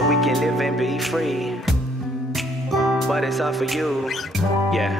can live and be free. But it's all for you, yeah,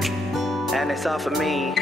and it's all for me.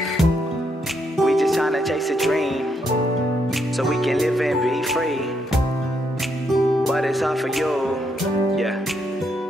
We just tryna chase a dream, so we can live and be free. But it's all for you, yeah,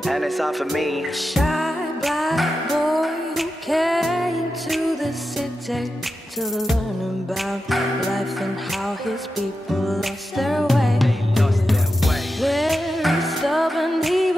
and it's all for me. Shy black boy who came to the city to learn about life and how his people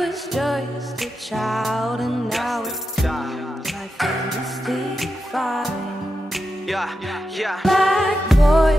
was just a child, and now it's life is defined. Yeah, yeah. Black boy,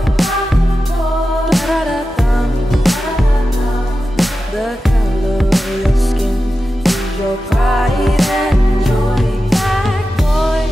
the color of your skin is your pride and joy. Black boy,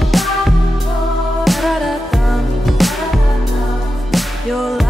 da-da-da-dum. your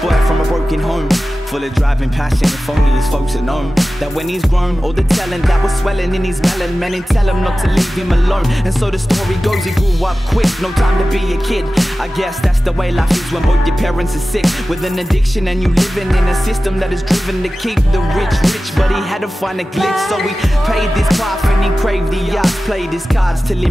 boy from a broken home. Full of driving passion, if only his folks had known that when he's grown, all the talent that was swelling in his melon, men and tell him not to leave him alone. And so the story goes, he grew up quick, no time to be a kid. I guess that's the way life is when both your parents are sick with an addiction, and you living in a system that is driven to keep the rich rich. But he had to find a glitch, so he paid this path and he craved the yacht, played his cards till he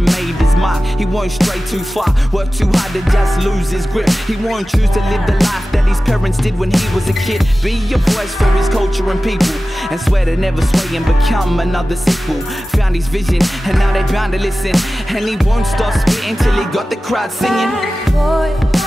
made his mark. He won't stray too far, work too hard to just lose his grip. He won't choose to live the life that his parents did when he was a kid. Be a voice for his culture and people, and swear to never sway and become another sequel. Found his vision, and now they bound to listen. And he won't stop spitting till he got the crowd singing. Black boy,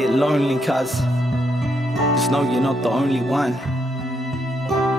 get lonely, cuz just know you're not the only one.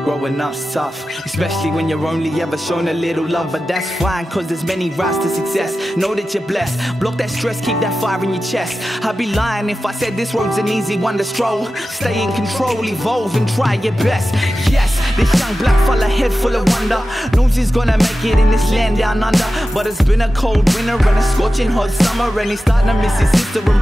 Growing up's tough, especially when you're only ever shown a little love. But that's fine, cause there's many routes to success. Know that you're blessed. Block that stress, keep that fire in your chest. I'd be lying if I said this road's an easy one to stroll. Stay in control, evolve, and try your best. Yes, this young black fella head full of wonder. Knows he's gonna make it in this land down under. But it's been a cold winter and a scorching hot summer. And he's starting to miss his sister and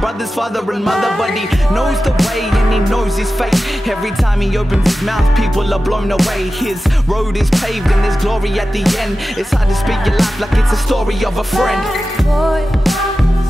brothers, father and mother. But he knows the way and he knows his fate. Every time he opens his mouth people are blown away. His road is paved and there's glory at the end. It's hard to speak your life like it's a story of a friend.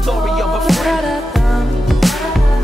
Story of a friend.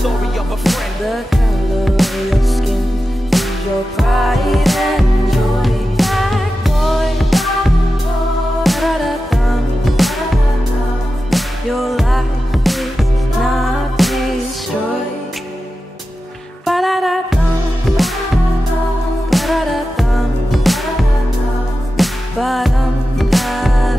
Story of a friend. The color of your skin is your pride. your